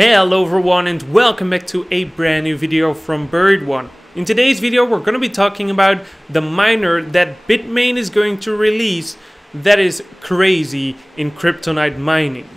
Hello everyone and welcome back to a brand new video from Buried One. In today's video we're going to be talking about the miner that Bitmain is going to release that is crazy in CryptoNight mining.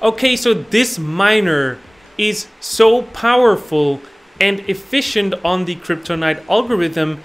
Okay, so this miner is so powerful and efficient on the CryptoNight algorithm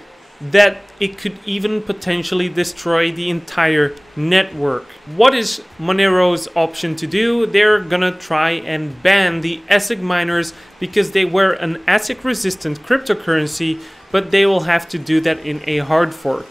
that it could even potentially destroy the entire network. What is Monero's option to do? They're gonna try and ban the ASIC miners because they were an ASIC resistant cryptocurrency, but they will have to do that in a hard fork.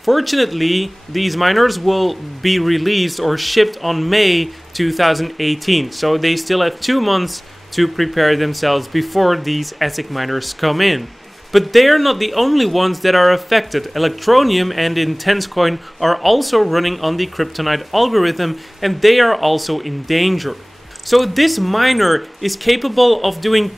Fortunately, these miners will be released or shipped on May 2018, so they still have two months to prepare themselves before these ASIC miners come in. But they are not the only ones that are affected. Electroneum and Intensecoin are also running on the CryptoNight algorithm and they are also in danger. So this miner is capable of doing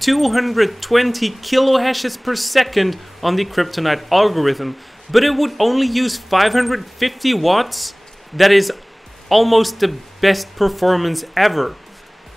220 kilohashes per second on the CryptoNight algorithm, but it would only use 550 watts. That is almost the best performance ever.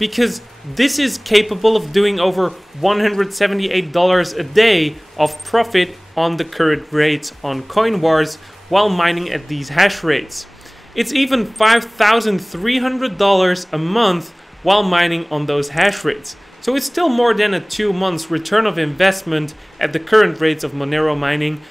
Because this is capable of doing over $178 a day of profit on the current rates on CoinWarz while mining at these hash rates. It's even $5,300 a month while mining on those hash rates. So it's still more than a two months return of investment at the current rates of Monero mining,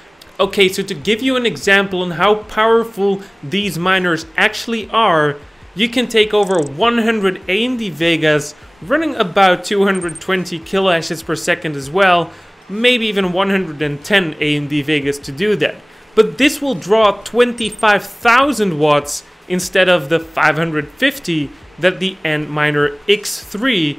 Okay, so to give you an example on how powerful these miners actually are, you can take over 100 AMD Vegas running about 220 kilohashes per second as well, maybe even 110 AMD Vegas to do that. But this will draw 25,000 watts instead of the 550 that the Antminer X3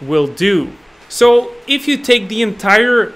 will do. So if you take the entire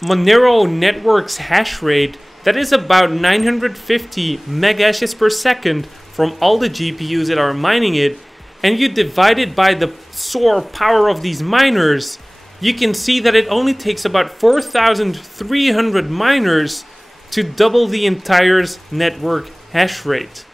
Monero network's hash rate that is about 950 megahashes per second from all the GPUs that are mining it, and you divide it by the soar power of these miners, you can see that it only takes about 4,300 miners to double the entire network hash rate.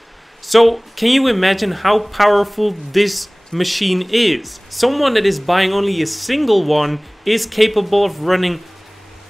So can you imagine how powerful this machine is? Someone that is buying only a single one is capable of running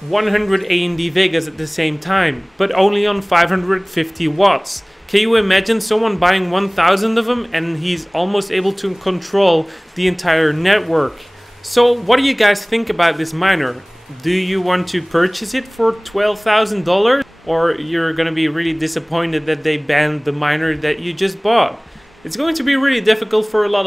100 AMD Vegas at the same time, but only on 550 watts. Can you imagine someone buying 1000 of them and he's almost able to control the entire network? So what do you guys think about this miner? Do you want to purchase it for $12,000 or you're going to be really disappointed that they banned the miner that you just bought? It's going to be really difficult for a lot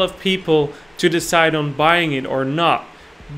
of people to decide on buying it or not.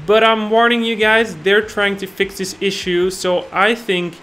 But I'm warning you guys, they're trying to fix this issue, so I think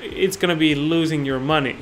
it's gonna be losing your money.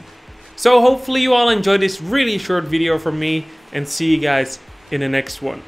So hopefully you all enjoyed this really short video from me, and see you guys in the next one.